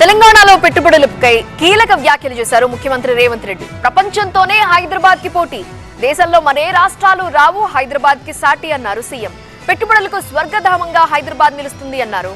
తెలంగాణలో పెట్టుబడులపై కీలక వ్యాఖ్యలు చేశారు ముఖ్యమంత్రి రేవంత్ రెడ్డి. ప్రపంచంతోనే హైదరాబాద్కి పోటీ. దేశంలో మరే రాష్ట్రాలు రావు హైదరాబాద్కి సాటి అన్నారు సీఎం. పెట్టుబడులకు స్వర్గధామంగా హైదరాబాద్ నిలుస్తుంది అన్నారు.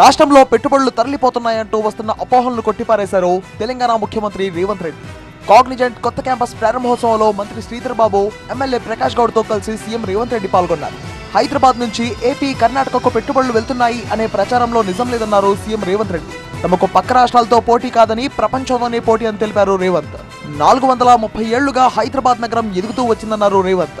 రాష్ట్రంలో పెట్టుబడులు తరలిపోతున్నాయంటూ వస్తున్న అపోహలను కొట్టిపారేశారు తెలంగాణ ముఖ్యమంత్రి రేవంత్ రెడ్డి. కాగ్నిజెంట్ కొత్త క్యాంపస్ ప్రారంభోత్సవంలో మంత్రి శ్రీధర్ బాబు ఎమ్మెల్యే ప్రకాష్ గౌడ్తో కలిసి సీఎం రేవంత్ రెడ్డి పాల్గొన్నారు. హైదరాబాద్ నుంచి ఏపీ కర్ణాటకకు పెట్టుబడులు వెళ్తున్నాయి అనే ప్రచారంలో నిజం లేదన్నారు సీఎం రేవంత్ రెడ్డి. తమకు పక్క రాష్ట్రాలతో పోటీ కాదని ప్రపంచంలోనే పోటీ అని తెలిపారు రేవంత్. నాలుగు వందల ముప్పై ఏళ్ళుగా హైదరాబాద్ నగరం ఎదుగుతూ వచ్చిందన్నారు రేవంత్.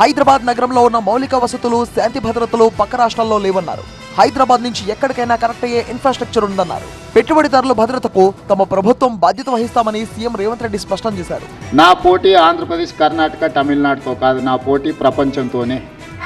హైదరాబాద్ నగరంలో ఉన్న మౌలిక వసతులు శాంతి భద్రతలు పక్క రాష్ట్రాల్లో లేవన్నారు. హైదరాబాద్ నుంచి ఎక్కడికైనా కనెక్ట్ అయ్యే ఇన్ఫ్రాస్ట్రక్చర్ ఉందన్నారు. పెట్టుబడిదారుల భద్రతకు తమ ప్రభుత్వం బాధ్యత వహిస్తామని సీఎం రేవంత్ రెడ్డి స్పష్టం చేశారు. నా పోటీ ఆంధ్రప్రదేశ్ కర్ణాటక తమిళనాడుతో కాదు నా పోటీ ప్రపంచంతోనే.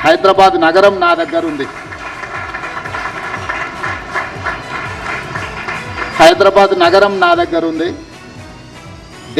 హైదరాబాద్ నగరం నా దగ్గర ఉంది. హైదరాబాద్ నగరం నా దగ్గర ఉంది.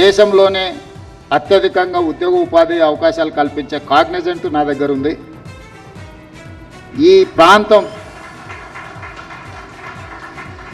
దేశంలోనే అత్యధికంగా ఉద్యోగ ఉపాధి అవకాశాలు కల్పించే కాగ్నిజెంట్ నా దగ్గర ఉంది. ఈ ప్రాంతం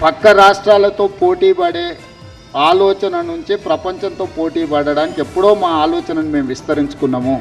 పక్క రాష్ట్రాలతో పోటీ పడే ఆలోచన నుంచి ప్రపంచంతో పోటీ పడడానికి ఎప్పుడో మా ఆలోచనను మేము విస్తరించుకున్నాము.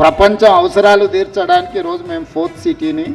ప్రపంచం అవసరాలు తీర్చడానికి ఈరోజు మేము ఫోర్త్ సిటీని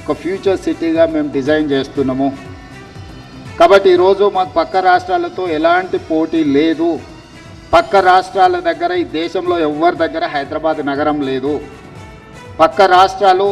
ఒక ఫ్యూచర్ సిటీగా మేము డిజైన్ చేస్తున్నాము. కాబట్టి ఈరోజు మాకు పక్క రాష్ట్రాలతో ఎలాంటి పోటీ లేదు. పక్క రాష్ట్రాల దగ్గర ఈ దేశంలో ఎవరి దగ్గర హైదరాబాద్ నగరం లేదు. పక్క రాష్ట్రాలు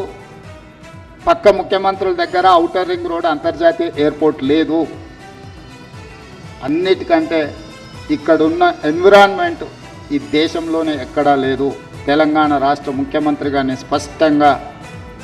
పక్క ముఖ్యమంత్రుల దగ్గర ఔటర్ రింగ్ రోడ్ అంతర్జాతీయ ఎయిర్పోర్ట్ లేదు. అన్నిటికంటే ఇక్కడున్న ఎన్విరాన్మెంట్ ఈ దేశంలోనే ఎక్కడా లేదు. తెలంగాణ రాష్ట్ర ముఖ్యమంత్రిగా నేను స్పష్టంగా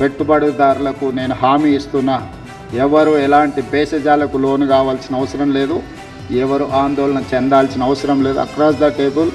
పెట్టుబడిదారులకు నేను హామీ ఇస్తున్నా ఎవరు ఎలాంటి భేషజాలకు లోను కావాల్సిన అవసరం లేదు ఎవరు ఆందోళన చెందాల్సిన అవసరం లేదు. అక్రాస్ ద టేబుల్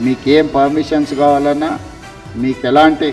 మీకు ఏం పర్మిషన్స్ కావాలన్నా మీకు ఎలాంటి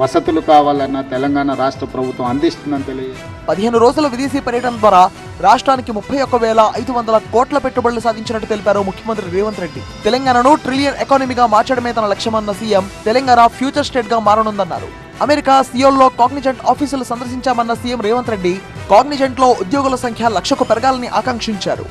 వసతులు కావాలన్న తెలంగాణ రాష్ట్ర ప్రభుత్వం అందిస్తుందని తెలియజేస్తుంది పదిహేను రోజుల విదేశీ పర్యటన ద్వారా రాష్ట్రానికి ముప్పై ఒక్క వేల ఐదు వందల కోట్ల పెట్టుబడులు సాధించినట్టు తెలిపారు ముఖ్యమంత్రి రేవంత్ రెడ్డి. తెలంగాణను ట్రిలియన్ ఎకానమీగా మార్చడమే తన లక్ష్యమన్న సీఎం తెలంగాణ ఫ్యూచర్ స్టేట్గా మారనుందన్నారు. అమెరికా సియోల్లో కాగ్నిజెంట్ ఆఫీసులు సందర్శించామన్న సీఎం రేవంత్ రెడ్డి కాగ్నిజెంట్లో ఉద్యోగుల సంఖ్య లక్షకు పెరగాలని ఆకాంక్షించారు.